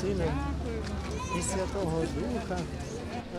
Сина і Святого Духа.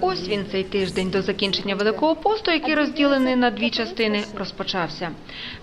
Ось він цей тиждень до закінчення Великого посту, який розділений на дві частини, розпочався.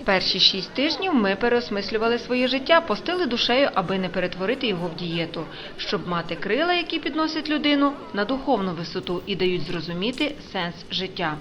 Перші шість тижнів ми переосмислювали своє життя, постили душею, аби не перетворити його в дієту, щоб мати крила, які підносять людину на духовну висоту і дають зрозуміти сенс життя.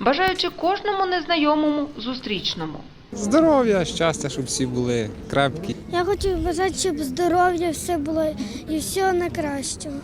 Бажаючи кожному незнайомому зустрічному. Здоров'я, щастя, щоб всі були крепкі. Я хочу бажати, щоб здоров'я все було і все на кращого.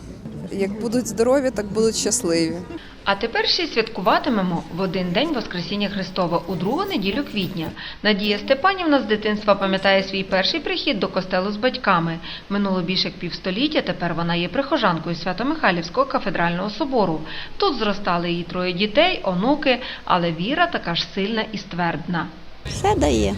Як будуть здорові, так будуть щасливі. А тепер ще й святкуватимемо в один день Воскресіння Христова у другу неділю квітня. Надія Степанівна з дитинства пам'ятає свій перший прихід до костелу з батьками. Минуло більше як півстоліття. Тепер вона є прихожанкою Свято-Михайлівського кафедрального собору. Тут зростали її троє дітей, онуки, але віра така ж сильна і ствердна. Все дає.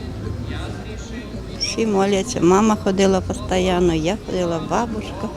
Всі моляться. Мама ходила постійно, я ходила, бабушка.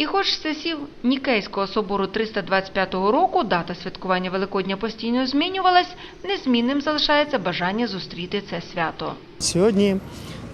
І хоч з часів Нікейського собору 325 року дата святкування Великодня постійно змінювалась, незмінним залишається бажання зустріти це свято. Сьогодні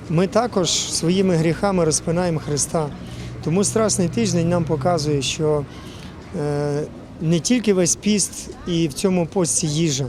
ми також своїми гріхами розпинаємо Христа. Тому Страсний тиждень нам показує, що е, не тільки весь піст і в цьому пості їжа,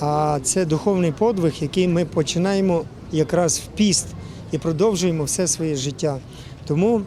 а це духовний подвиг, який ми починаємо якраз в піст і продовжуємо все своє життя. Тому,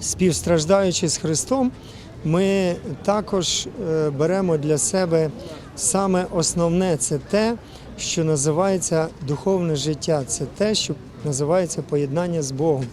співстраждаючи з Христом, ми також е, беремо для себе саме основне це те, що називається духовне життя, це те, що називається поєднання з Богом.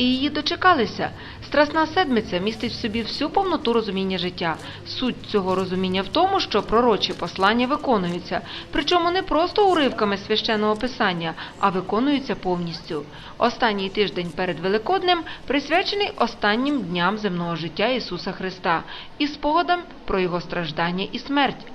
І її дочекалися. Страсна седмиця містить в собі всю повноту розуміння життя. Суть цього розуміння в тому, що пророчі послання виконуються, причому не просто уривками священного писання, а виконуються повністю. Останній тиждень перед Великоднем присвячений останнім дням земного життя Ісуса Христа і спогадам про Його страждання і смерть.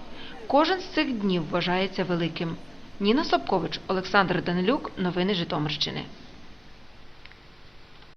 Кожен з цих днів вважається великим. Ніна Собкович, Олександр Данилюк. Новини Житомирщини.